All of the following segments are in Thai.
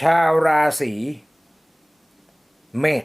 ชาวราศีเมษ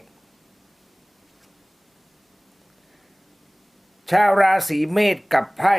ชาวราศีเมษกับไพ่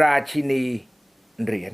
ราชินีเหรียญ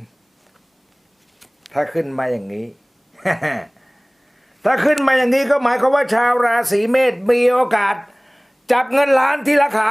ถ้าขึ้นมาอย่างนี้ ถ้าขึ้นมาอย่างนี้ก็หมายความว่าชาวราศีเมษมีโอกาส จับเงินล้านที่ละขา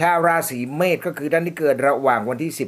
ชาวราศีเมษก็คือท่านที่เกิดระหว่างวันที่สิ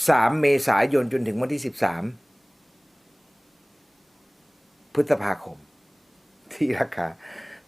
บสามเมษายนจนถึงวันที่สิบสามพฤษภาคม ที่ราคา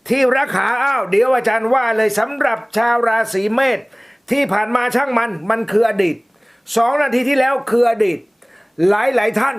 ที่ราคาอ้าวเดี๋ยวอาจารย์ว่าเลยสำหรับชาวราศีเมษที่ผ่านมาช่างมันมันคืออดีตสองนาทีที่แล้วคืออดีต หลายหลายท่าน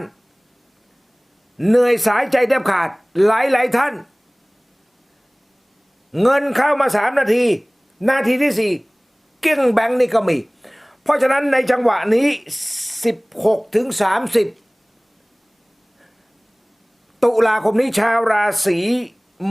เหนื่อยสายใจแทบขาด หลายหลายท่าน เงินเข้ามาสามนาที นาทีที่สี่เก้งแบงค์นี่ก็มี เพราะฉะนั้นในจังหวะนี้ 16 ถึง 30 ตุลาคมนี้ชาวราศี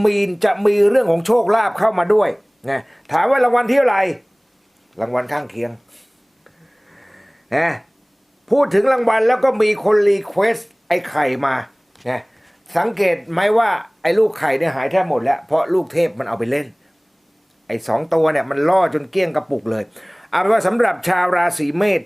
มีนจะมีเรื่องของโชคลาภเข้ามาด้วยนะถามว่ารางวัลที่เท่าไร รางวัลข้างเคียงนะพูดถึงรางวัลแล้วก็มีคนรีเควสไอ้ไข่มานะสังเกตไหมว่าไอ้ลูกไข่เนี่ยหายแทบหมดแล้ว เพราะลูกเทพมันเอาไปเล่น ไอ้สองตัวเนี่ยมันล่อจนเกี้ยงกระปุกเลย เอาเป็นว่าสำหรับชาวราศีเมษ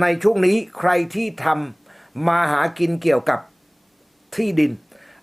ในช่วงนี้ใครที่ทำมาหากินเกี่ยวกับที่ดิน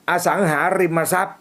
อสังหาริมทรัพย์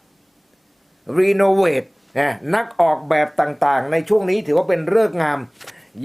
รีโนเวทนะนักออกแบบต่างๆ ในช่วงนี้ถือว่าเป็นเลิกงาม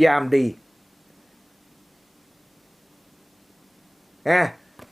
ยามดีนะ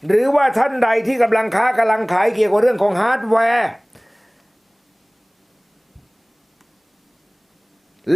หรือว่าท่านใดที่กำลังค้ากำลังขายเกี่ยวกับเรื่องของฮาร์ดแวร์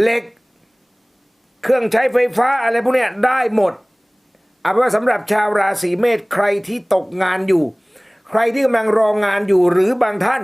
เหล็ก รื่องใช้ไฟฟ้าอะไรพวกเนี้ยได้หมดเอาเป็นว่าสำหรับชาวราศีเมษใครที่ตกงานอยู่ ใครที่กำลังรองงานอยู่หรือบางท่าน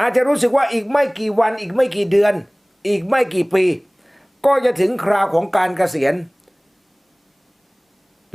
อาจจะรู้สึกว่าอีกไม่กี่วันอีกไม่กี่เดือน อีกไม่กี่ปี ก็จะถึงคราวของการเกษียณ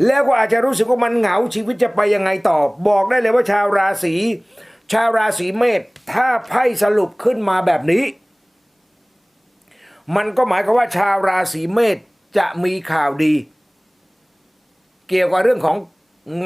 แล้วก็อาจจะรู้สึกว่ามันเหงาชีวิตจะไปยังไงต่อ บอกได้เลยว่าชาวราศีชาวราศีเมษถ้าไพ่สรุปขึ้นมาแบบนี้ มันก็หมายความว่าชาวราศีเมษจะมีข่าวดี เกี่ยวกับเรื่องของ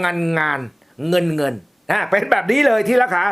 งานงานเงินเงินนะเป็นแบบนี้เลยที่ราคา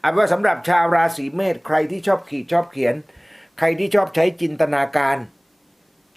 เอาเป็นว่าสำหรับชาวราศีเมษใครที่ชอบขีดชอบเขียน ใครที่ชอบใช้จินตนาการ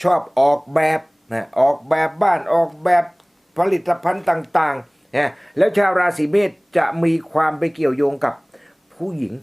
ชอบออกแบบนะออกแบบบ้านออกแบบผลิตภัณฑ์ต่างๆนะแล้วชาวราศีเมษจะมีความไปเกี่ยวโยงกับผู้หญิง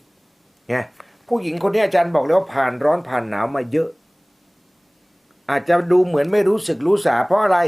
นะผู้หญิงคนนี้อาจารย์บอกแล้วผ่านร้อนผ่านหนาวมาเยอะ อาจจะดูเหมือนไม่รู้สึกรู้สา เพราะอะไร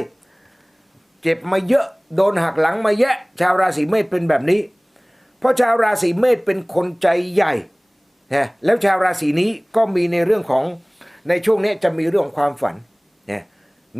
เจ็บมาเยอะโดนหักหลังมาแยะ ชาวราศีเมษเป็นแบบนี้ เพราะชาวราศีเมษเป็นคนใจใหญ่นะแล้วชาวราศีนี้ก็มีในเรื่องของในช่วงนี้จะมีเรื่องของความฝันนะ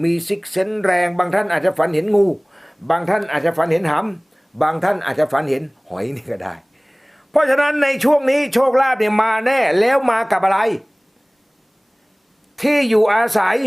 มีซิกเซนแรงบางท่านอาจจะฝันเห็นงู บางท่านอาจจะฝันเห็นหำบางท่านอาจจะฝันเห็นหอยนี่ก็ได้ เพราะฉะนั้นในช่วงนี้โชคลาภเนี่ยมาแน่แล้วมากับอะไร ที่อยู่อาศัย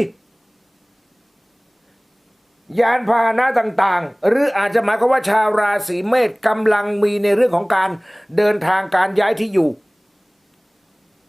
ยานพาหนะต่างๆ หรืออาจจะหมายความว่าชาวราศีเมษกำลังมีในเรื่องของการเดินทางการย้ายที่อยู่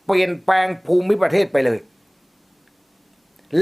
เปลี่ยนแปลงภูมิประเทศไปเลย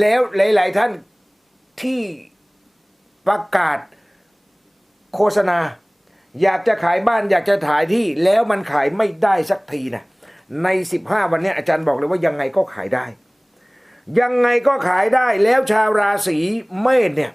แล้วหลาย ๆ ท่านที่ประกาศโฆษณา อยากจะขายบ้านอยากจะถ่ายที่แล้วมันขายไม่ได้สักทีนะใน 15 วันนี้อาจารย์บอกเลยว่ายังไงก็ขายได้ ยังไงก็ขายได้แล้วชาวราศีเมษเนี่ย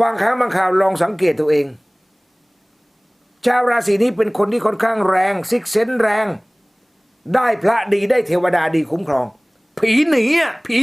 บางครั้งบางข่าวลองสังเกตตัวเอง ชาวราศีนี้เป็นคนที่ค่อนข้างแรงซิกเซนแรง ได้พระดีได้เทวดาดีคุ้มครอง ผีหนีอะผี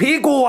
ผีกลัว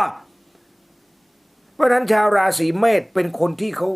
เพราะนั้นชาวราศีเมษเป็นคนที่เขา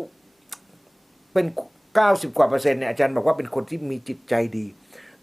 เป็น 90 กว่าเปอร์เซ็นต์เนี่ยอาจารย์บอกว่าเป็นคนที่มีจิตใจดี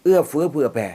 เอื้อเฟื้อเผื่อแผ่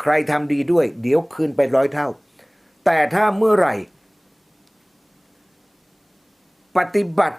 ใครทำดีด้วย เดี๋ยวคืนไปร้อยเท่า แต่ถ้าเมื่อไหร่ ปฏิบัติ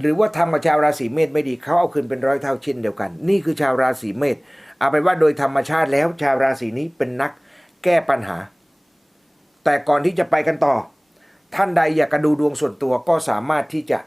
หรือว่าทำกับชาวราศีเมษไม่ดีเขาเอาคืนเป็นร้อยเท่าเช่นเดียวกัน นี่คือชาวราศีเมษเอาเป็นว่าโดยธรรมชาติแล้วชาวราศีนี้เป็นนักแก้ปัญหา แต่ก่อนที่จะไปกันต่อ ท่านใดอยากจะดูดวงส่วนตัวก็สามารถที่จะ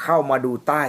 เข้ามาดูใต้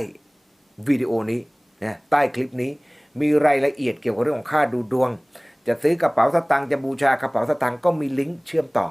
วิดีโอนี้นะใต้คลิปนี้ มีรายละเอียดเกี่ยวกับเรื่องของค่าดูดวง จะซื้อกระเป๋าสตางค์จะบูชากระเป๋าสตางค์ก็มีลิงก์เชื่อมต่อ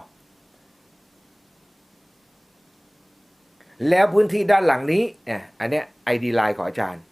แล้วพื้นที่ด้านหลังนี้เนี่ยอันเนี้ยไอดีไลน์ของอาจารย์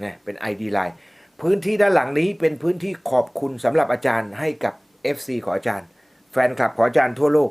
เนี่ยเป็นไอดีไลน์พื้นที่ด้านหลังนี้เป็นพื้นที่ขอบคุณสำหรับอาจารย์ให้กับ FC ของอาจารย์ แฟนคลับของอาจารย์ทั่วโลก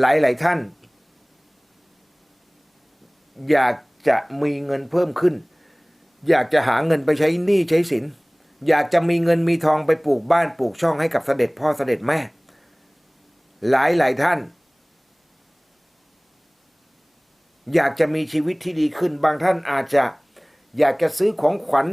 หลาย ๆ ท่าน อยากจะมีเงินเพิ่มขึ้น อยากจะหาเงินไปใช้หนี้ใช้สิน อยากจะมีเงินมีทองไปปลูกบ้านปลูกช่องให้กับเสด็จพ่อเสด็จแม่ หลายหลายท่าน อยากจะมีชีวิตที่ดีขึ้น บางท่านอาจจะอยากจะซื้อของขวัญ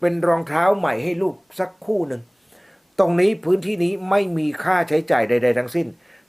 เป็นรองเท้าใหม่ให้ลูกสักคู่หนึ่ง ตรงนี้พื้นที่นี้ไม่มีค่าใช้จ่ายใด ๆ ทั้งสิ้น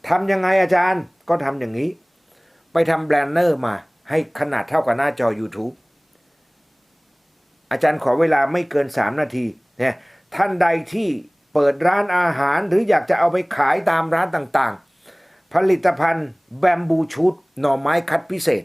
ทำยังไงอาจารย์ก็ทำอย่างนี้ ไปทำแบรนเนอร์มาให้ขนาดเท่ากับหน้าจอ YouTube อาจารย์ขอเวลาไม่เกิน 3 นาทีเนี่ยท่านใดที่เปิดร้านอาหารหรืออยากจะเอาไปขายตามร้านต่างๆ ผลิตภัณฑ์แบมบูชูดหน่อไม้คัดพิเศษ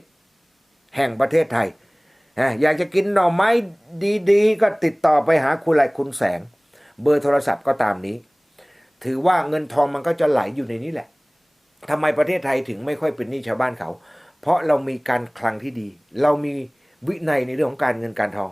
แห่งประเทศไทยอะอยากจะกินหน่อไม้ดีๆ ก็ติดต่อไปหาคุณไรคุณแสง เบอร์โทรศัพท์ก็ตามนี้ ถือว่าเงินทองมันก็จะไหลอยู่ในนี้แหละทำไมประเทศไทยถึงไม่ค่อยเป็นหนี้ชาวบ้านเขา เพราะเรามีการคลังที่ดี เรามีวินัยในเรื่องของการเงินการทอง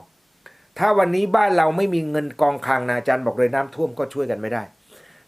ถ้าวันนี้บ้านเราไม่มีเงินกองคลังนะอาจารย์บอกเลยน้ำท่วมก็ช่วยกันไม่ได้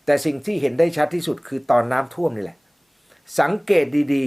แต่สิ่งที่เห็นได้ชัดที่สุดคือตอนน้ำท่วมนี่แหละ สังเกตดี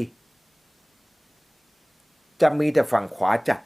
ๆ จะมีแต่ฝั่งขวาจัด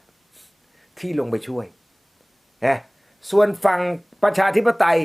ที่ลงไปช่วยนะส่วนฝั่งประชาธิปไตย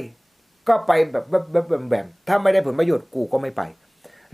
ก็ไปแบบแบบแบบแบบแบบถ้าไม่ได้ผลประโยชน์กูก็ไม่ไป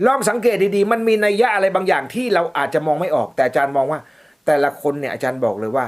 ลองสังเกตดีๆ มันมีนัยยะอะไรบางอย่างที่เราอาจจะมองไม่ออก แต่อาจารย์มองว่า แต่ละคนเนี่ยอาจารย์บอกเลยว่า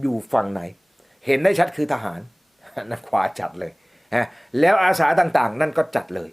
อยู่ฝั่งไหน เห็นได้ชัดคือทหารนั่นขวาจัดเลยฮะแล้วอาสาต่างๆ นั่นก็จัดเลย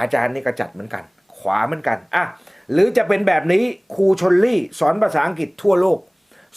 อาจารย์นี่ก็จัดเหมือนกัน ขวาเหมือนกันอะหรือจะเป็นแบบนี้ครูชนลี่สอนภาษาอังกฤษทั่วโลก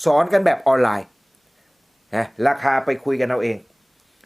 สอนกันแบบออนไลน์นะราคาไปคุยกันเอาเอง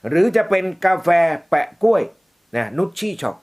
หรือจะเป็นกาแฟแปะกล้วยนะนุชชี่ช็อป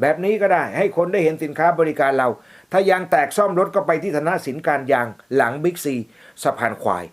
แบบนี้ก็ได้ให้คนได้เห็นสินค้าบริการเรา ถ้ายางแตกซ่อมรถก็ไปที่ธนาสินการยางหลังบิ๊กซีสะพานควาย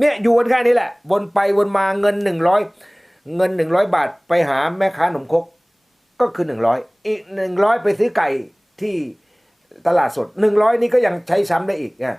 เนี่ยอยู่กันแค่นี้แหละ วนไปวนมาเงินหนึ่งร้อยเงินหนึ่งร้อยบาทไปหาแม่ค้าขนมครกก็คือหนึ่งร้อยอีกหนึ่งร้อยไปซื้อไก่ที่ตลาดสดหนึ่งร้อยนี่ก็ยังใช้ซ้ำได้อีกนะ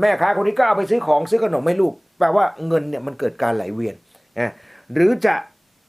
แม่ค้าคนนี้ก็เอาไปซื้อของซื้อขนมให้ลูก แปลว่าเงินเนี่ยมันเกิดการไหลเวียนนะหรือจะ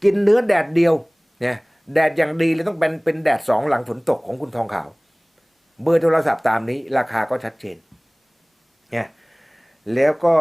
กินเนื้อแดดเดียวเนี่ยแดดอย่างดีเลยต้องเป็นเป็นแดดสองหลังฝนตกของคุณทองขาว เบอร์โทรศัพท์ตามนี้ ราคาก็ชัดเจนเนี่ยแล้วก็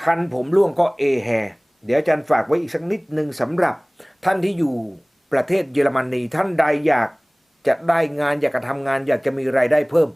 คันผมร่วงก็เอแฮเดี๋ยวอาจารย์ฝากไว้อีกสักนิดหนึ่งสำหรับ ท่านที่อยู่ประเทศเยอรมนีท่านใดอยากจะได้งานอยากจะทำงานอยากจะมีรายได้เพิ่ม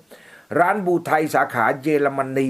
ร้านบูไทยสาขาเยอรมนี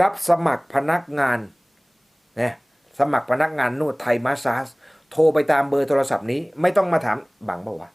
รับสมัครพนักงานนะสมัครพนักงานนวดไทยมาสซาจโทรไปตามเบอร์โทรศัพท์นี้ ไม่ต้องมาถามบังเปล่าวะ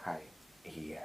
ใครเฮีย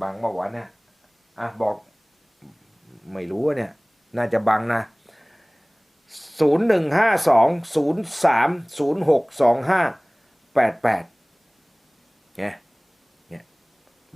บังเปล่าวะเนี่ยอะบอก ไม่รู้เนี่ย น่าจะบังนะศูนย์หนึ่งห้าสองศูนย์สามศูนย์หกสองห้าแปดแปดเนี่ยเนี่ย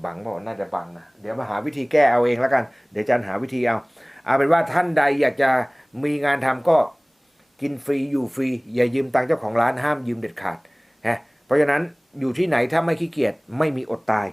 บังบอกน่าจะบังนะ เดี๋ยวมาหาวิธีแก้เอาเองแล้วกัน เดี๋ยวอาจันหาวิธีเอา เอาเป็นว่าท่านใดอยากจะมีงานทำก็กินฟรีอยู่ฟรี อย่ายืมตังค์เจ้าของร้านห้ามยืมเด็ดขาดฮะเพราะฉะนั้นอยู่ที่ไหนถ้าไม่ขี้เกียจไม่มีอดตาย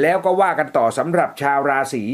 แล้วก็ว่ากันต่อสำหรับชาวราศี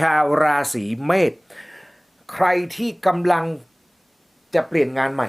ชาวราศีเมษใครที่กำลังจะเปลี่ยนงานใหม่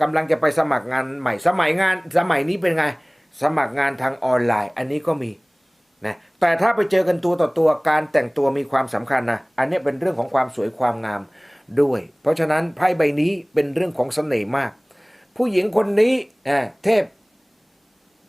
กำลังจะไปสมัครงานใหม่ สมัยงานสมัยนี้เป็นไง สมัครงานทางออนไลน์ อันนี้ก็มีนะแต่ถ้าไปเจอกันตัวต่อตัวการแต่งตัวมีความสำคัญนะอันนี้เป็นเรื่องของความสวยความงามด้วย เพราะฉะนั้นไพ่ใบนี้เป็นเรื่องของเสน่ห์มาก ผู้หญิงคนนี้เทพ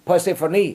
เพอร์เซฟอนี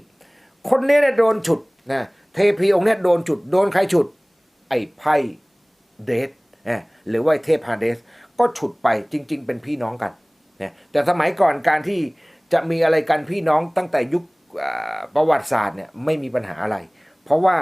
คนนี้เนี่ยโดนฉุดนะเทพีองค์เนี่ยโดนฉุด โดนใครฉุด อ้ไพ่เดสหรือว่าเทพฮาเดส ก็ฉุดไปจริง ๆ เป็นพี่น้องกันนะแต่สมัยก่อนการที่จะมีอะไรกันพี่น้องตั้งแต่ยุคประวัติศาสตร์เนี่ยไม่มีปัญหาอะไร เพราะว่า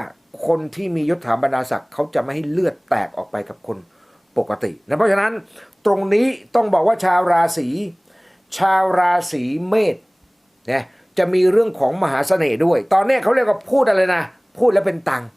คนที่มียศถาบรรดาศักดิ์เขาจะไม่ให้เลือดแตกออกไปกับคนปกตินะเพราะฉะนั้นตรงนี้ต้องบอกว่าชาวราศีชาวราศีเมษนี่ยจะมีเรื่องของมหาเสน่ห์ด้วย ตอนนี้เขาเรียกว่าพูดอะไรนะ พูดแล้วเป็นตังค์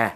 ฮะ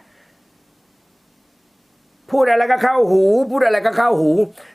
พูดอะไรก็เข้าหู พูดอะไรก็เข้าหู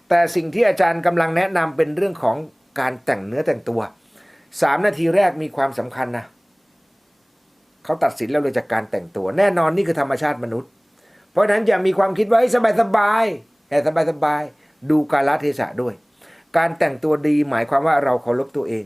แต่สิ่งที่อาจารย์กำลังแนะนำเป็นเรื่องของการแต่งเนื้อแต่งตัวสามนาทีแรกมีความสำคัญนะเขาตัดสินแล้วเลยจากการแต่งตัว แน่นอนนี่คือธรรมชาติมนุษย์ เพราะฉะนั้นอย่ามีความคิดว่าสบายสบายๆแต่สบายสบายๆดูกาลเทศะด้วย การแต่งตัวดีหมายความว่าเราเคารพตัวเอง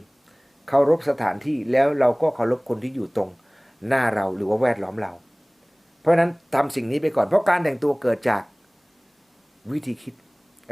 เคารพสถานที่แล้วเราก็เคารพคนที่อยู่ตรง หน้าเราหรือว่าแวดล้อมเรา เพราะฉะนั้นทำสิ่งนี้ไปก่อนเพราะการแต่งตัวเกิดจาก วิธีคิด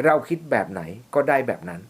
เราคิดแบบไหนก็ได้แบบนั้น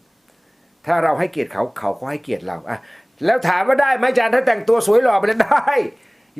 ถ้าเราให้เกียรติเขาเขาก็ให้เกียรติเราอะแล้วถามว่าได้ไหมอาจารย์ถ้าแต่งตัวสวยหล่อไปแล้วได้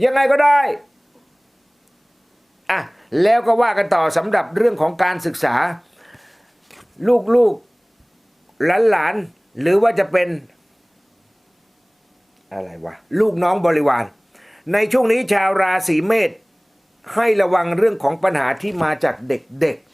ยังไงก็ได้อะแล้วก็ว่ากันต่อสำหรับเรื่องของการศึกษา ลูกๆหลานๆหรือว่าจะเป็นอะไรวะลูกน้องบริวาร ในช่วงนี้ชาวราศีเมษให้ระวังเรื่องของปัญหาที่มาจากเด็กๆ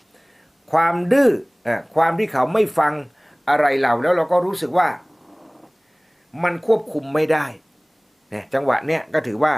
ความดื้อความที่เขาไม่ฟังอะไรเราแล้วเราก็รู้สึกว่า มันควบคุมไม่ได้นจังหวะเนี้ยก็ถือว่า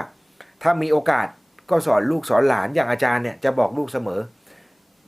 ถ้ามีโอกาสก็สอนลูกสอนหลานอย่างอาจารย์เนี่ยจะบอกลูกเสมอ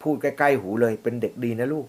พูดใกล้ๆหูเลยเป็นเด็กดีนะลูก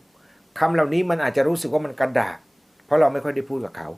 คำเหล่านี้มันอาจจะรู้สึกว่ามันกระดากเพราะเราไม่ค่อยได้พูดกับเขา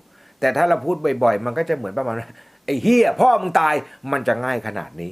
แต่ถ้าเราพูดบ่อยๆ มันก็จะเหมือนประมาณว่าไอ้เฮียพ่อมึงตายมันจะง่ายขนาดนี้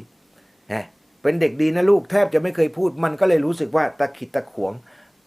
นะเป็นเด็กดีนะลูกแทบจะไม่เคยพูด มันก็เลยรู้สึกว่าตะขิดตะขวง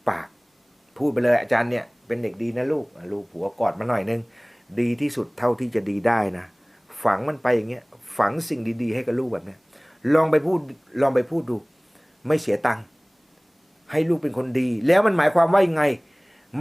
ปาก พูดไปเลยอาจารย์เนี่ยเป็นเด็กดีนะลูกลูกผัวกอดมาหน่อยนึง ดีที่สุดเท่าที่จะดีได้นะ ฝังมันไปอย่างเงี้ย ฝังสิ่งดีๆ ให้กับลูกแบบเนี้ยลองไปพูดลองไปพูดดู ไม่เสียตังค์ให้ลูกเป็นคนดี แล้วมันหมายความว่ายังไง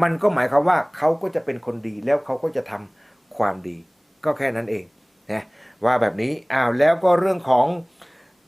มันก็หมายความว่าเขาก็จะเป็นคนดีแล้วเขาก็จะทำความดี ก็แค่นั้นเองนะว่าแบบนี้อ้าวแล้วก็เรื่องของ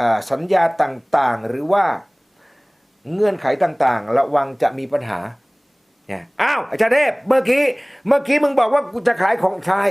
อสัญญาต่างๆ หรือว่า เงื่อนไขต่างๆ ระวังจะมีปัญหาเนี่ยอ้าวอาจารย์เทพเมื่อกี้เมื่อกี้มึงบอกว่ากูจะขายของใช่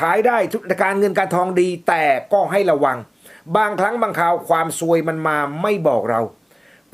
ขายได้ทุกการเงินการทองดี แต่ก็ให้ระวัง บางครั้งบางคราวความซวยมันมาไม่บอกเรา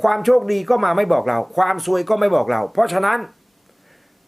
ความโชคดีก็มาไม่บอกเรา ความซวยก็ไม่บอกเรา เพราะฉะนั้น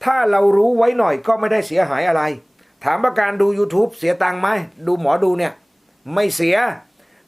ถ้าเรารู้ไว้หน่อยก็ไม่ได้เสียหายอะไร ถามว่าการดู YouTube เสียตังค์ไหมดูหมอดูเนี่ย ไม่เสีย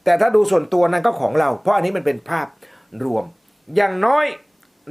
แต่ถ้าดูส่วนตัวนั้นก็ของเรา เพราะอันนี้มันเป็นภาพรวม อย่างน้อย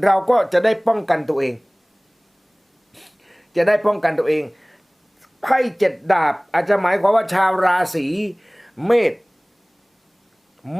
เราก็จะได้ป้องกันตัวเอง จะได้ป้องกันตัวเองไพ่เจ็ดดาบ อาจจะหมายความว่าชาวราศีเมษ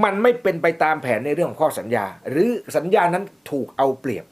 มันไม่เป็นไปตามแผนในเรื่องของข้อสัญญา หรือสัญญานั้นถูกเอาเปรียบ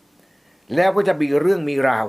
แล้วก็จะมีเรื่องมีราว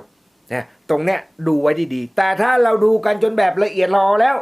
นะตรงเนี้ยดูไว้ดีๆ แต่ถ้าเราดูกันจนแบบละเอียดรอแล้ว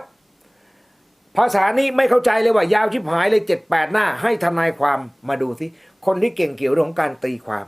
ภาษานี้ไม่เข้าใจเลยว่ายาวชิบหายเลยเจ็ดแปดหน้า ให้ทนายความมาดูสิ คนที่เก่งเกี่ยวเรื่องของการตีความ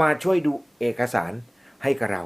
มาช่วยดูเอกสารให้กับเรา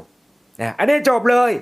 นะอันนี้จบเลย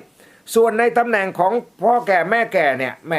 ส่วนในตำแหน่งของพ่อแก่แม่แก่เนี่ยแหม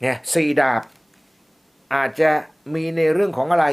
เนี่ยสี่ดาบ อาจจะมีในเรื่องของอะไร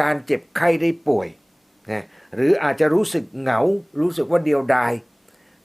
การเจ็บไข้ได้ป่วยนะหรืออาจจะรู้สึกเหงา รู้สึกว่าเดียวดาย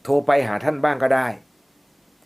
โทรไปหาท่านบ้างก็ได้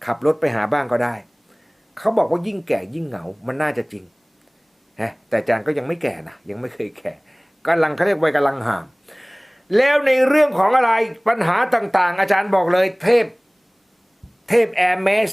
ขับรถไปหาบ้างก็ได้ เขาบอกว่ายิ่งแก่ยิ่งเหงา มันน่าจะจริงนะแต่อาจารย์ก็ยังไม่แก่นะยังไม่เคยแก่กำลังเขาเรียกวัยกำลังห่างแล้วในเรื่องของอะไรปัญหาต่างๆ อาจารย์บอกเลยเทพ เทพแอร์เมส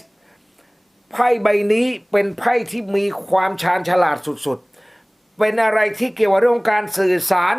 ไพ่ใบนี้เป็นไพ่ที่มีความชาญฉลาดสุดๆ เป็นอะไรที่เกี่ยวกับเรื่องของการสื่อสาร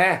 ฮะ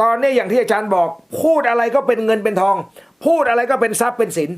ตอนนี้อย่างที่อาจารย์บอก พูดอะไรก็เป็นเงินเป็นทอง พูดอะไรก็เป็นทรัพย์เป็นสิน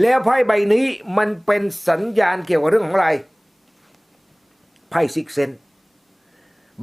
แล้วไพ่ใบนี้มันเป็นสัญญาณเกี่ยวกับเรื่องของอะไรไพ่ซิกเซน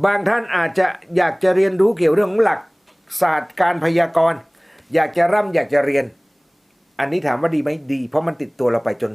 บางท่านอาจจะอยากจะเรียนรู้เกี่ยวเรื่องของหลักศาสตร์การพยากรณ์ อยากจะร่ำอยากจะเรียน อันนี้ถามว่าดีไหมดี เพราะมันติดตัวเราไปจน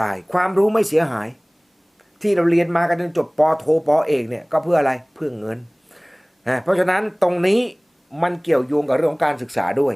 ตายความรู้ไม่เสียหาย ที่เราเรียนมากันจนจบปอโทปอเอกเนี่ยก็เพื่ออะไรเพื่อเงินนะเพราะฉะนั้นตรงนี้มันเกี่ยวโยงกับเรื่องของการศึกษาด้วย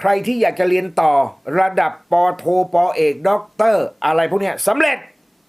ใครที่อยากจะเรียนต่อระดับปอโทปอเอกด็อกเตอร์ อะไรพวกนี้สำเร็จ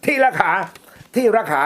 ที่ราคาที่ราคา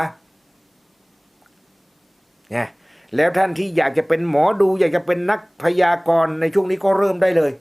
เนี่ยแล้วท่านที่อยากจะเป็นหมอดู อยากจะเป็นนักพยากรณ์ในช่วงนี้ก็เริ่มได้เลย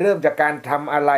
เริ่มจากการทำอะไร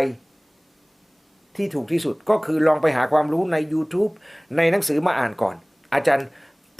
ที่ถูกที่สุดก็คือลองไปหาความรู้ใน YouTube ในหนังสือมาอ่านก่อน อาจารย์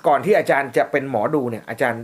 ก่อนที่อาจารย์จะเป็นหมอดูเนี่ยอาจารย์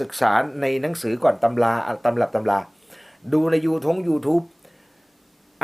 ศึกษาในหนังสือก่อนตำราตำรับตำรา ดูในยูทง YouTube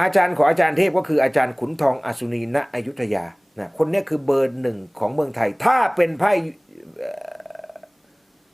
อาจารย์ของอาจารย์เทพก็คืออาจารย์ขุนทองอสุนีณอยุธยานะคนนี้คือเบอร์หนึ่งของเมืองไทย ถ้าเป็นไพ่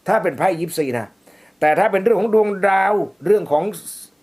ถ้าเป็นไพ่ยิปซีนะ แต่ถ้าเป็นเรื่องของดวงดาวเรื่องของ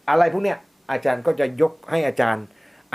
อะไรพวกเนี้ยอาจารย์ก็จะยกให้อาจารย์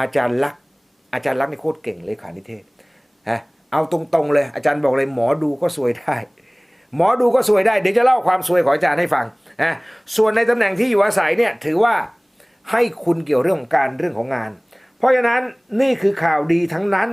อาจารย์ลัก อาจารย์ลักษณ์นี่โคตรเก่งเลยขานิเทศฮะเอาตรงๆเลย อาจารย์บอกเลยหมอดูก็สวยได้ หมอดูก็สวยได้เดี๋ยวจะเล่าความสวยของอาจารย์ให้ฟัง นะส่วนในตำแหน่งที่อยู่อาศัยเนี่ยถือว่าให้คุณเกี่ยวเรื่องของการเรื่องของงาน เพราะฉะนั้นนี่คือข่าวดีทั้งนั้น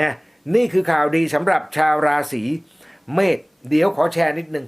นะนี่คือข่าวดีสำหรับชาวราศีเมษเดี๋ยวขอแชร์นิดนึง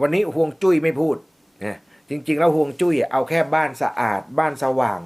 วันนี้ห่วงจุ้ยไม่พูดนะจริง ๆ แล้วห่วงจุ้ยเอาแค่บ้านสะอาด บ้านสว่าง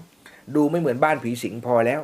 ดูไม่เหมือนบ้านผีสิงพอแล้ว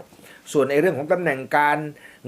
ส่วนในเรื่องของตำแหน่งการ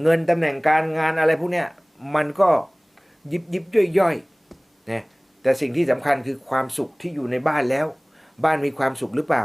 เงินตำแหน่งการงานอะไรพวกเนี้ยมันก็ยิบยิบย่อยย่อยนะ แต่สิ่งที่สำคัญคือความสุขที่อยู่ในบ้านแล้ว บ้านมีความสุขหรือเปล่า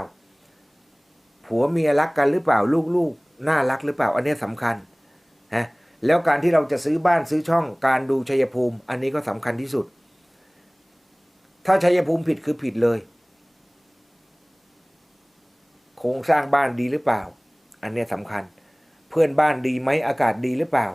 ผัวเมียรักกันหรือเปล่า ลูกๆน่ารักหรือเปล่า อันนี้ยสำคัญนะแล้วการที่เราจะซื้อบ้านซื้อช่องการดูชัยภูมิ อันนี้ก็สำคัญที่สุด ถ้าชัยภูมิผิดคือผิดเลยโครงสร้างบ้านดีหรือเปล่า อันนี้ยสำคัญ เพื่อนบ้านดีไหมอากาศดีหรือเปล่า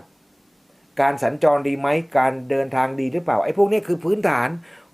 การสัญจรดีไหม การเดินทางดีหรือเปล่า ไอ้พวกนี้คือพื้นฐาน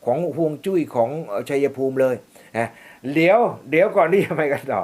ของห่วงจุ้ยของชัยภูมิเลยนะเดี๋ยว เดี๋ยวก่อนที่จะไปกันต่อ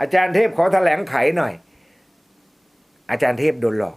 อาจารย์เทพขอแถลงไขหน่อย อาจารย์เทพโดนหลอก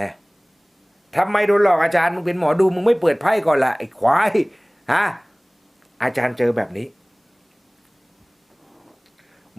ฮะทำไมโดนหลอกอาจารย์มึงเป็นหมอดูมึงไม่เปิดไพ่ก่อนละไอ้ควายฮะอาจารย์เจอแบบนี้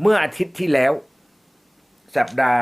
เมื่ออาทิตย์ที่แล้ว สัปดาห์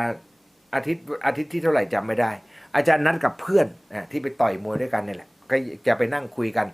อาทิตย์อาทิตย์ที่เท่าไหร่จำไม่ได้ อาจารย์นัดกับเพื่อนที่ไปต่อยมวยด้วยกันนี่แหละ ก็จะไปนั่งคุยกัน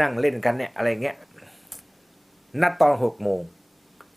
นั่งเล่นกันเนี่ยอะไรเงี้ยนัดตอนหกโมง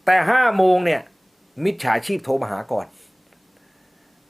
แต่ห้าโมงเนี่ย มิจฉาชีพโทรมาหาก่อน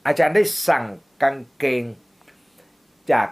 อาจารย์ได้สั่งกางเกงจาก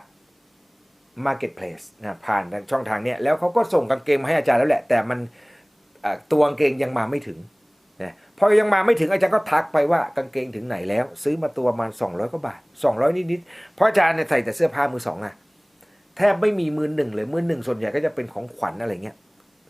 Marketplace นะผ่านทางช่องทางเนี้ยแล้วเขาก็ส่งกางเกงมาให้อาจารย์แล้วแหละ แต่มันตัวกางเกงยังมาไม่ถึงนะพอยังมาไม่ถึงอาจารย์ก็ทักไปว่ากางเกงถึงไหนแล้ว ซื้อมาตัวประมาณ200กว่าบาท 200 นิดๆเพราะอาจารย์ใส่แต่เสื้อผ้ามือสองอะ แทบไม่มีมือหนึ่งเลยมือหนึ่งส่วนใหญ่ก็จะเป็นของขวัญอะไรเงี้ย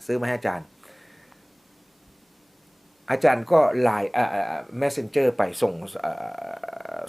ซื้อมาให้อาจารย์ อาจารย์ก็ไลน์เอ่อ messenger ไปส่ง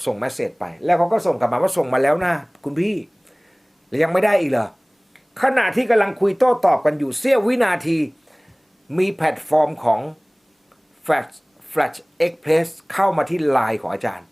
ส่งเมสเซจไป แล้วเขาก็ส่งกลับมาว่าส่งมาแล้วนะ คุณพี่แล้วยังไม่ได้อีกเหรอขณะที่กำลังคุยโต้ตอบกันอยู่เสี้ยววินาที มีแพลตฟอร์มของ Flash Flash Express เข้ามาที่ไลน์ของอาจารย์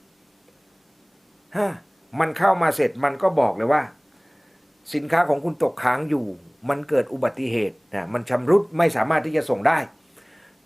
ฮะมันเข้ามาเสร็จมันก็บอกเลยว่า สินค้าของคุณตกค้างอยู่ มันเกิดอุบัติเหตุนะมันชำรุดไม่สามารถที่จะส่งได้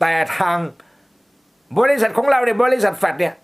แต่ทางบริษัทของเราเนี่ยบริษัทแฟดเนี่ย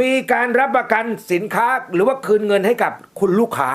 มีการรับประกันสินค้าหรือว่าคืนเงินให้กับคุณลูกค้า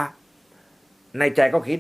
ในใจก็คิด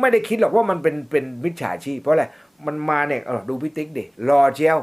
ไม่ได้คิดหรอกว่ามันเป็นเป็นมิจฉาชีพเพราะอะไรมันมาเนี่ยดูพิติ๊กดิรอเจียว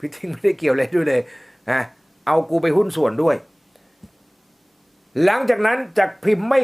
พิติ๊กไม่ได้เกี่ยวอะไรด้วยเลยนะเอากูไปหุ้นส่วนด้วย หลังจากนั้นจากพิมพ์ไม่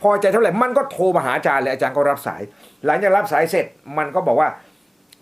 พอใจเท่าไหร่มันก็โทรมาหาอาจารย์เลยอาจารย์ก็รับสาย หลังจากรับสายเสร็จมันก็บอกว่า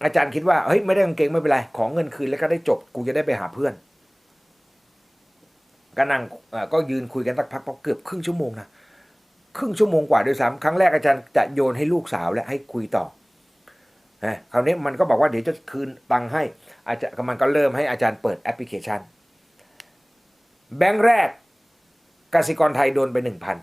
อาจารย์คิดว่าเฮ้ยไม่ได้กางเกงไม่เป็นไรของเงินคืนแล้วก็ได้จบกูจะได้ไปหาเพื่อนก็นั่งก็ยืนคุยกันสักพักเกือบครึ่งชั่วโมงนะครึ่งชั่วโมงกว่าด้วยซ้ำครั้งแรกอาจารย์จะโยนให้ลูกสาวและให้คุยต่อคราวนี้มันก็บอกว่าเดี๋ยวจะคืนตังค์ให้อาจารย์มันก็เริ่มให้อาจารย์เปิดแอปพลิเคชัน แบงค์แรก กสิกรไทยโดนไปหนึ่งพัน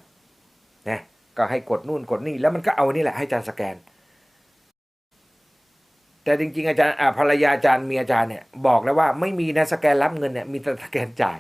นะก็ให้กดนู่นกดนี่แล้วมันก็เอานี่แหละให้อาจารย์สแกน แต่จริง ๆ อาจารย์ภรรยาอาจารย์เมียอาจารย์เนี่ยบอกแล้วว่าไม่มีนะสแกนรับเงินเนี่ยมีแต่สแกนจ่าย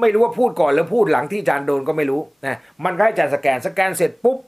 ไม่รู้ว่าพูดก่อนหรือพูดหลังที่อาจารย์โดนก็ไม่รู้นะมันก็ให้อาจารย์สแกนสแกนเสร็จปุ๊บ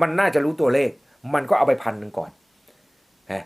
มันน่าจะรู้ตัวเลข มันก็เอาไปพันหนึ่งก่อนฮะ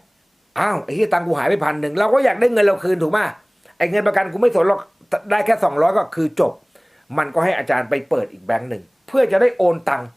อ้าวไอ้ที่ตังค์กูหายไปพันหนึ่งเราก็อยากได้เงินเราคืนถูกไหมไอ้เงินประกันกูไม่สนหรอกได้แค่สองร้อยก็คือจบ มันก็ให้อาจารย์ไปเปิดอีกแบงค์หนึ่งเพื่อจะได้โอนตังค์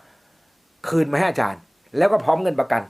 คืนมาให้อาจารย์ แล้วก็พร้อมเงินประกัน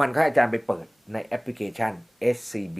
มันก็ให้อาจารย์ไปเปิดในแอปพลิเคชัน SCB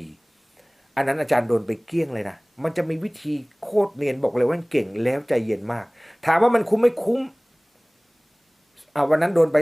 อันนั้นอาจารย์โดนไปเกลี้ยงเลยนะ มันจะมีวิธีโคตรเนียนบอกเลยว่าเก่งแล้วใจเย็นมาก ถามว่ามันคุ้มไม่คุ้มอ่าวันนั้นโดนไป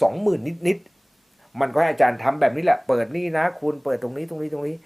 สองหมื่นนิดๆ มันก็ให้อาจารย์ทำแบบนี้แหละ เปิดนี่นะ คุณเปิดตรงนี้ตรงนี้ตรงนี้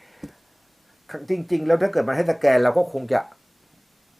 จริง ๆ แล้วถ้าเก็ดมันให้สแกนเราก็คงจะ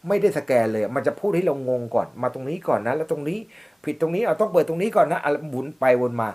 ไม่ได้สแกนเลย มันจะพูดให้เรางงก่อน มาตรงนี้ก่อนนะ แล้วตรงนี้ผิดตรงนี้เอาต้องเปิดตรงนี้ก่อนนะอะไรหมุนไปวนมา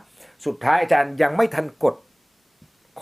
สุดท้ายอาจารย์ยังไม่ทันกด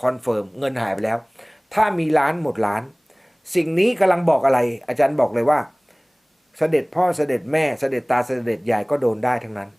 คอนเฟิร์มเงินหายไปแล้ว ถ้ามีล้านหมดล้าน สิ่งนี้กำลังบอกอะไร อาจารย์บอกเลยว่า เสด็จพ่อเสด็จแม่เสด็จตาเสด็จยายก็โดนได้ทั้งนั้น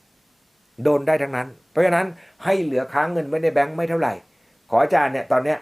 โดนได้ทั้งนั้น เพราะฉะนั้นให้เหลือค้างเงินไว้ในแบงค์ไม่เท่าไหร่ ขออาจารย์เนี่ยตอนเนี้ย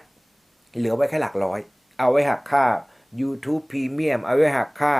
เหลือไว้แค่หลักร้อย เอาไว้หักค่า YouTube Premium เอาไว้หักค่า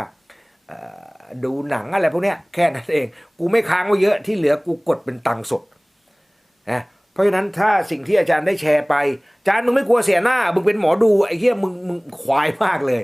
ดูหนังอะไรพวกเนี้ยแค่นั้นเอง กูไม่ค้างไว้เยอะที่เหลือกูกดเป็นตังค์สดนะเพราะฉะนั้นถ้าสิ่งที่อาจารย์ได้แชร์ไปอาจารย์มึงไม่กลัวเสียหน้ามึงเป็นหมอดูไอ้เหี้ยมึงมึงควายมากเลย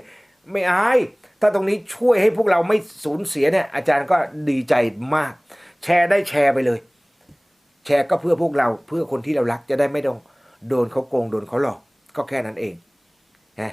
ไม่อายถ้าตรงนี้ช่วยให้พวกเราไม่สูญเสียเนี่ย อาจารย์ก็ดีใจมาก แชร์ได้แชร์ไปเลย แชร์ก็เพื่อพวกเราเพื่อคนที่เรารักจะได้ไม่ต้องโดนเขาโกงโดนเขาหลอก ก็แค่นั้นเองนะ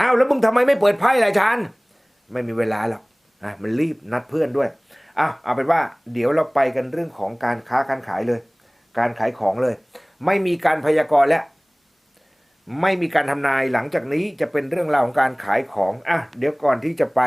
อ้าวแล้วมึงทำไมไม่เปิดไพ่ล่ะอาจารย์ ไม่มีเวลาหรอกอะมันรีบนัดเพื่อนด้วยอ้าวเอาเป็นว่า เดี๋ยวเราไปกันเรื่องของการค้าการขายเลย การขายของเลย ไม่มีการพยากรณ์แล้วไม่มีการทำนายหลังจากนี้จะเป็นเรื่องราวของการขายของอะเดี๋ยวก่อนที่จะไป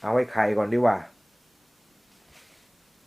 เอาไว้ใครก่อนดีกว่า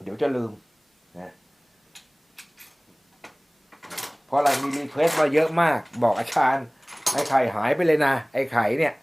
เดี๋ยวจะลืมนะเพราะอะไรมีรีเควสต์มาเยอะมาก บอกอาจารย์ไอ้ไข่หายไปเลยนะ ไอ้ไข่เนี่ย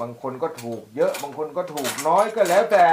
บางคนก็ถูกเยอะ บางคนก็ถูกน้อยก็แล้วแต่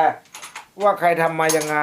ว่าใครทำมายังไง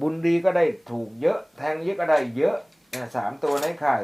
บุญดีก็ได้ถูกเยอะ แทงเยอะก็ได้เยอะนะสามตัวในไข่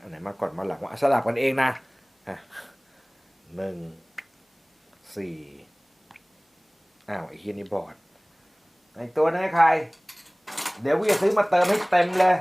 อันไหนมาก่อนมาหลังว่าสลับกันเองนะอะหนึ่งสี่อ้าวไอ้เฮียนี่บอดไอ้ตัวนั้นใคร เดี๋ยวกูจะซื้อมาเติมให้เต็มเลย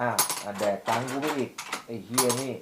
อ้าวแดกตังค์กูไปอีกไอ้เฮียนี่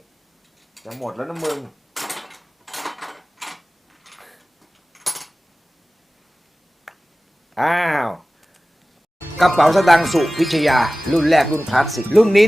จะหมดแล้วนะมึง อ้าว กระเป๋าสตางค์สุพิชยา รุ่นแรกรุ่นคลาสสิก รุ่นนี้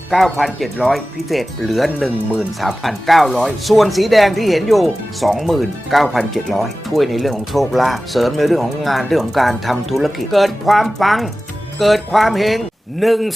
19,700 พิเศษเหลือ 13,900 ส่วนสีแดงที่เห็นอยู่ 29,700 ช่วยในเรื่องของโชคลาภเสริมในเรื่องของงานเรื่องของการทำธุรกิจ เกิดความปัง เกิดความเฮง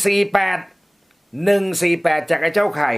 148 148 จากไอ้เจ้าไข่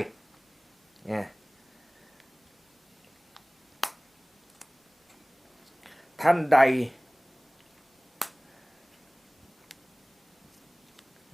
ท่านใด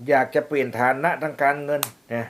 อยากจะเปลี่ยนฐานะทางการเงินนะ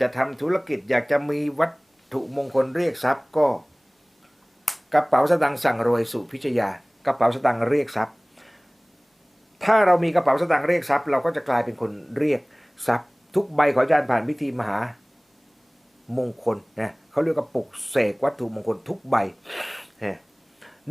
จะทำธุรกิจอยากจะมีวัตถุมงคลเรียกทรัพย์ก็ กระเป๋าสตางค์สั่งรวยสุพิชยา กระเป๋าสตางค์เรียกทรัพย์ ถ้าเรามีกระเป๋าสตางค์เรียกทรัพย์ เราก็จะกลายเป็นคนเรียกทรัพย์ ทุกใบขออาจารย์ผ่านพิธีมหา มงคลนะเขาเรียกว่าปลุกเสกวัตถุมงคลทุกใบ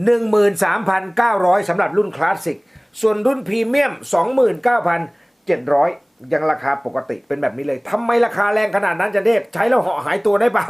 หนึ่งหมื่นสามพันเก้าร้อยสำหรับรุ่นคลาสสิก ส่วนรุ่นพรีเมียมสองหมื่นเก้าพันเจ็ดร้อยยังราคาปกติเป็นแบบนี้เลยทำไมราคาแรงขนาดนั้นจะเทพใช้แล้วเหาะหายตัวได้เปล่า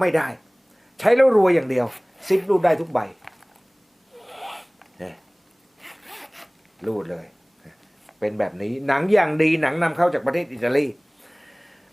ไม่ได้ ใช้แล้วรวยอย่างเดียวซิปรูดได้ทุกใบเนี่ยรูดเลย เป็นแบบนี้หนังอย่างดีหนังนำเข้าจากประเทศอิตาลี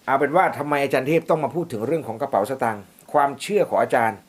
เอาเป็นว่าทำไมอาจารย์เทพต้องมาพูดถึงเรื่องของกระเป๋าสตางค์ความเชื่อของอาจารย์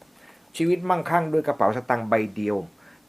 ชีวิตมั่งคั่งด้วยกระเป๋าสตางค์ใบเดียว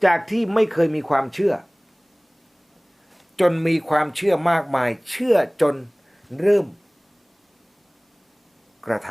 จากที่ไม่เคยมีความเชื่อ จนมีความเชื่อมากมาย เชื่อจนเริ่ม กระท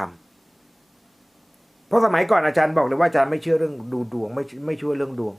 ำเพราะสมัยก่อนอาจารย์บอกเลยว่าอาจารย์ไม่เชื่อเรื่องดูดวง ไม่ไม่เชื่อเรื่องดวง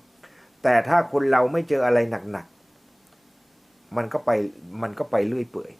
แต่ถ้าคนเราไม่เจออะไรหนักๆมันก็ไปมันก็ไปเรื่อยเปื่อย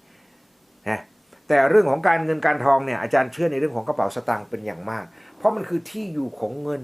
นะ แต่เรื่องของการเงินการทองเนี่ยอาจารย์เชื่อในเรื่องของกระเป๋าสตางค์เป็นอย่างมาก เพราะมันคือที่อยู่ของเงิน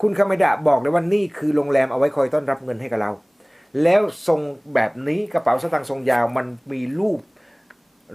คุณคามิดะบอกเลยว่านี่คือโรงแรมเอาไว้คอยต้อนรับเงินให้กับเรา แล้วทรงแบบนี้กระเป๋าสตางค์ทรงยาวมันมีรูป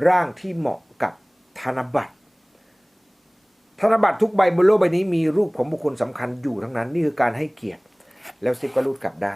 ร่างที่เหมาะกับธนบัตร ธนบัตรทุกใบบนโลกใบนี้มีรูปของบุคคลสำคัญอยู่ทั้งนั้น นี่คือการให้เกียรติ แล้วซิปก็รูดกลับได้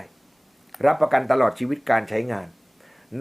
รับประกันตลอดชีวิตการใช้งาน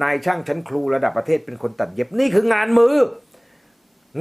นายช่างชั้นครูระดับประเทศเป็นคนตัดเย็บนี่คืองานมือ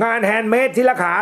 งานแฮนด์เมดที่ราคา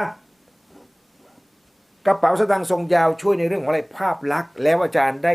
กระเป๋าสตางค์ทรงยาวช่วยในเรื่องของอะไรภาพลักษณ์แล้วอาจารย์ได้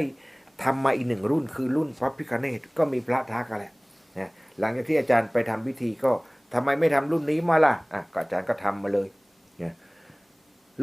ทำมาอีกหนึ่งรุ่นคือรุ่นพระพิคเนตก็มีพระทักกันแหละนะหลังจากที่อาจารย์ไปทำพิธีก็ทำไมไม่ทำรุ่นนี้มาล่ะอะก็อาจารย์ก็ทำมาเลยนะ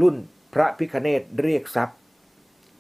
รุ่นพระพิคเนตเรียกทรัพย์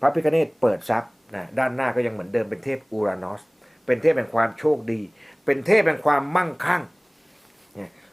พระพิคเนตเปิดทรัพย์นะด้านหน้าก็ยังเหมือนเดิมเป็นเทพอูรานอส เป็นเทพแห่งความโชคดี เป็นเทพแห่งความมั่งคั่ง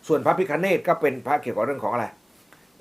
ส่วนพระพิคเนตก็เป็นพระเกี่ยวกับเรื่องของอะไร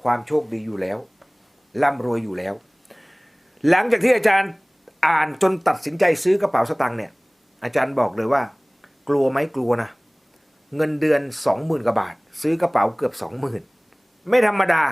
ความโชคดีอยู่แล้วร่ำรวยอยู่แล้ว หลังจากที่อาจารย์อ่านจนตัดสินใจซื้อกระเป๋าสตางค์เนี่ย อาจารย์บอกเลยว่า กลัวไหมกลัวนะ เงินเดือนสองหมื่นกว่าบาท ซื้อกระเป๋าเกือบสองหมื่นไม่ธรรมดา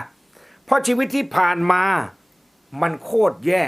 เพราะชีวิตที่ผ่านมามันโคตรแย่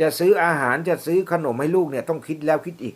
จะซื้ออาหารจะซื้อขนมให้ลูกเนี่ยต้องคิดแล้วคิดอีก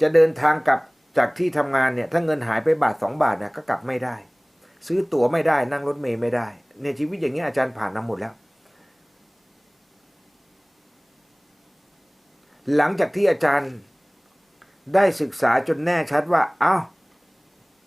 จะเดินทางกลับจากที่ทำงานเนี่ยถ้าเงินหายไปบาทสองบาทเนี่ยก็กลับไม่ได้ ซื้อตั๋วไม่ได้นั่งรถเมล์ไม่ได้เนี่ยชีวิตอย่างนี้อาจารย์ผ่านมาหมดแล้ว หลังจากที่อาจารย์ได้ศึกษาจนแน่ชัดว่า เอ้า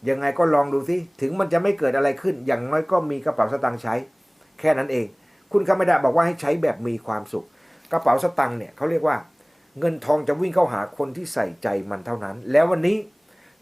ยังไงก็ลองดูสิถึงมันจะไม่เกิดอะไรขึ้น อย่างน้อยก็มีกระเป๋าสตางค์ใช้ แค่นั้นเอง คุณคำไม่ได้บอกว่าให้ใช้แบบมีความสุข กระเป๋าสตางค์เนี่ยเขาเรียกว่า เงินทองจะวิ่งเข้าหาคนที่ใส่ใจมันเท่านั้น แล้ววันนี้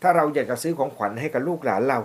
ถ้าเราอยากจะซื้อของขวัญให้กับลูกหลานเรา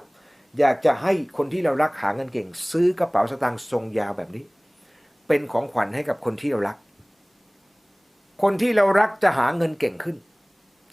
อยากจะให้คนที่เรารักหาเงินเก่ง ซื้อกระเป๋าสตางค์ทรงยาวแบบนี้ เป็นของขวัญให้กับคนที่เรารัก คนที่เรารักจะหาเงินเก่งขึ้น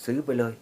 ซื้อไปเลย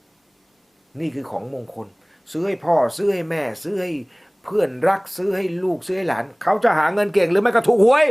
นี่คือของมงคล ซื้อให้พ่อ ซื้อให้แม่ ซื้อให้เพื่อนรัก ซื้อให้ลูกซื้อให้หลาน เขาจะหาเงินเก่งหรือไม่ก็ถูกหวย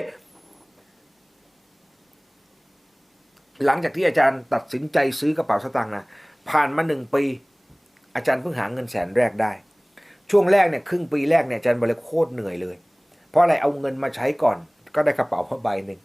หลังจากที่อาจารย์ตัดสินใจซื้อกระเป๋าสตางค์นะผ่านมาหนึ่งปี อาจารย์เพิ่งหาเงินแสนแรกได้ ช่วงแรกเนี่ยครึ่งปีแรกเนี่ยอาจารย์บอกโคตรเหนื่อยเลย เพราะอะไรเอาเงินมาใช้ก่อน ก็ได้กระเป๋ามาใบหนึ่ง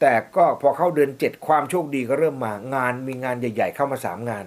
แต่ก็พอเข้าเดือนเจ็ดความโชคดีก็เริ่มมางานมีงานใหญ่ ๆ เข้ามาสามงาน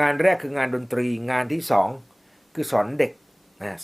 งานแรกคืองานดนตรีงานที่สองคือสอนเด็ก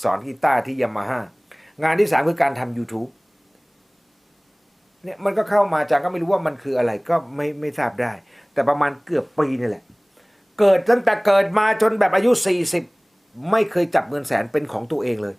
สอนกีตาร์ที่ยามาฮ่างานที่สามคือการทำ YouTube เนี่ยมันก็เข้ามาอาจารย์ก็ไม่รู้ว่ามันคืออะไรก็ไม่ไม่ทราบได้ แต่ประมาณเกือบปีนี่แหละ เกิดตั้งแต่เกิดมาจนแบบอายุสี่สิบไม่เคยจับเงินแสนเป็นของตัวเองเลย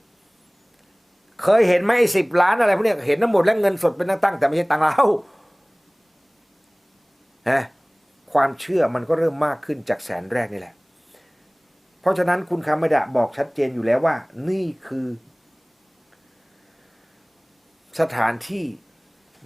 เคยเห็นไหมสิบล้านอะไรพวกเนี้ยเห็นทั้งหมดแล้วเงินสดเป็นตั้งๆแต่ไม่ใช่ตังเราฮะความเชื่อมันก็เริ่มมากขึ้นจากแสนแรกนี่แหละ เพราะฉะนั้นคุณคำไม่ดะบอกชัดเจนอยู่แล้วว่า นี่คือ สถานที่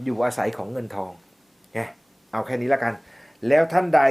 อยู่อาศัยของเงินทองไงเอาแค่นี้แล้วกัน แล้วท่านใด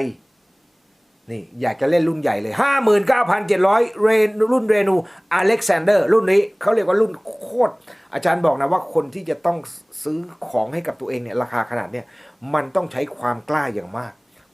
นี่อยากจะเล่นรุ่นใหญ่เลยห้าหมื่นเก้าพันเจ็ดร้อยเรนรุ่นเรนูอเล็กซานเดอร์รุ่นนี้เขาเรียกว่ารุ่นโคตร อาจารย์บอกนะว่าคนที่จะต้องซื้อของให้กับตัวเองเนี่ยราคาขนาดเนี่ยมันต้องใช้ความกล้าอย่างมาก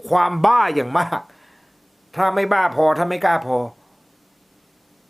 ความบ้าอย่างมาก ถ้าไม่บ้าพอถ้าไม่กล้าพอ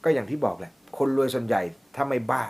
ก็อย่างที่บอกแหละ คนรวยส่วนใหญ่ถ้าไม่บ้า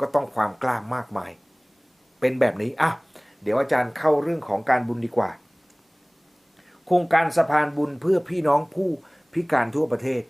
ก็ต้องความกล้ามากมาย เป็นแบบนี้อะเดี๋ยวอาจารย์เข้าเรื่องของการบุญดีกว่า โครงการสะพานบุญเพื่อพี่น้องผู้พิการทั่วประเทศ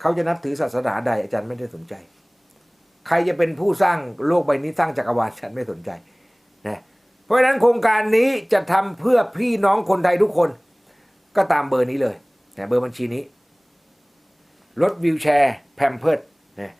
เขาจะนับถือศาสนาใดอาจารย์ไม่ได้สนใจ ใครจะเป็นผู้สร้างโลกใบนี้สร้างจักรวาลฉันไม่สนใจนะเพราะฉะนั้นโครงการนี้จะทำเพื่อพี่น้องคนไทยทุกคน ก็ตามเบอร์นี้เลยนะเบอร์บัญชีนี้รถวิวแชร์แพมเพิร์ดนะ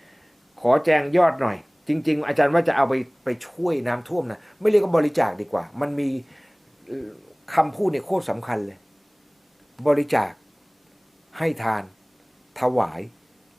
ขอแจงยอดหน่อย จริง ๆ อาจารย์ว่าจะเอาไปไปช่วยน้ำท่วมนะไม่เรียกว่าบริจาคดีกว่า มันมีเอ่อคำพูดเนี่ยโคตรสำคัญเลย บริจาคให้ทาน ถวาย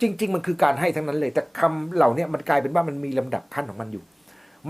จริง ๆ มันคือการให้ทั้งนั้นเลย แต่คำเหล่านี้มันกลายเป็นว่ามันมีลำดับขั้นของมันอยู่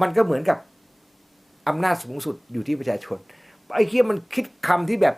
มันก็เหมือนกับอำนาจสูงสุดอยู่ที่ประชาชนไอ้เคียมันคิดคำที่แบบ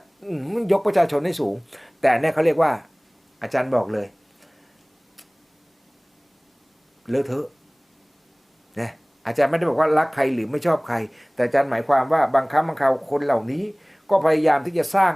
มันยกประชาชนให้สูง แต่เนี่ยเขาเรียกว่า อาจารย์บอกเลยเลอะเทอะ นะอาจารย์ไม่ได้บอกว่ารักใครหรือไม่ชอบใคร แต่อาจารย์หมายความว่าบางครั้งบางคราวคนเหล่านี้ ก็พยายามที่จะสร้าง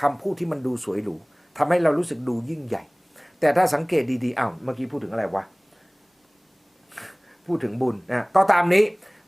คำพูดที่มันดูสวยหรูทำให้เรารู้สึกดูยิ่งใหญ่ แต่ถ้าสังเกตดีๆอ้าวเมื่อกี้พูดถึงอะไรวะพูดถึงบุญนะก็ตามนี้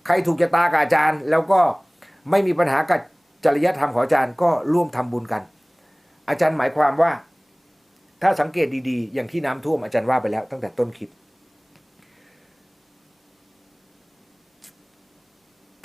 ใครถูกชะตากับอาจารย์ แล้วก็ไม่มีปัญหากับจริยธรรมของอาจารย์ก็ร่วมทำบุญกัน อาจารย์หมายความว่า ถ้าสังเกตดีๆ อย่างที่น้ำท่วมอาจารย์ว่าไปแล้วตั้งแต่ต้นคลิป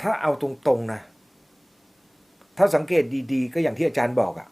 ถ้าเอาตรงๆนะ ถ้าสังเกตดีๆ ก็อย่างที่อาจารย์บอกอะ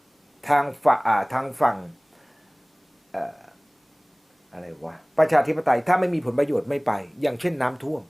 ทางฝั่งอ่าทางฝั่งอะไรวะประชาธิปไตยถ้าไม่มีผลประโยชน์ไม่ไป อย่างเช่นน้ำท่วม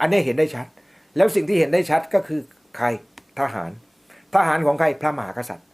อันนี้เห็นได้ชัด แล้วสิ่งที่เห็นได้ชัดก็คือใครทหาร ทหารของใครพระมหากษัตริย์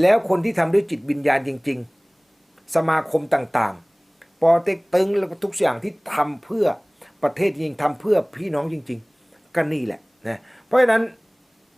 แล้วคนที่ทำด้วยจิตวิญญาณจริง ๆ สมาคมต่างๆ ปอเต็กตึงแล้วก็ทุกอย่างที่ทำเพื่อประเทศจริงๆทำเพื่อพี่น้องจริง ๆ ก็นี่แหละ นะเพราะฉะนั้น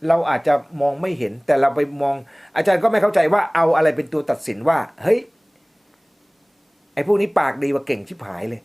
เราอาจจะมองไม่เห็นแต่เราไปมอง อาจารย์ก็ไม่เข้าใจว่าเอาอะไรเป็นตัวตัดสินว่า เฮ้ยไอ้พวกนี้ปากดีกว่าเก่งชิบหายเลย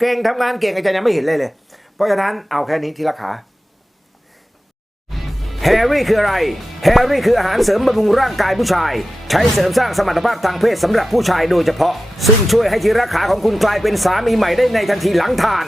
เก่งทำงานเก่งอาจารย์ยังไม่เห็นเลยเลย เพราะฉะนั้นเอาแค่นี้ทีละขาแฮร์รี่คืออะไร แฮร์รี่คืออาหารเสริมบำรุงร่างกายผู้ชาย ใช้เสริมสร้างสมรรถภาพทางเพศสำหรับผู้ชายโดยเฉพาะ ซึ่งช่วยให้ทีละขาของคุณกลายเป็นสามีใหม่ได้ในทันทีหลังทาน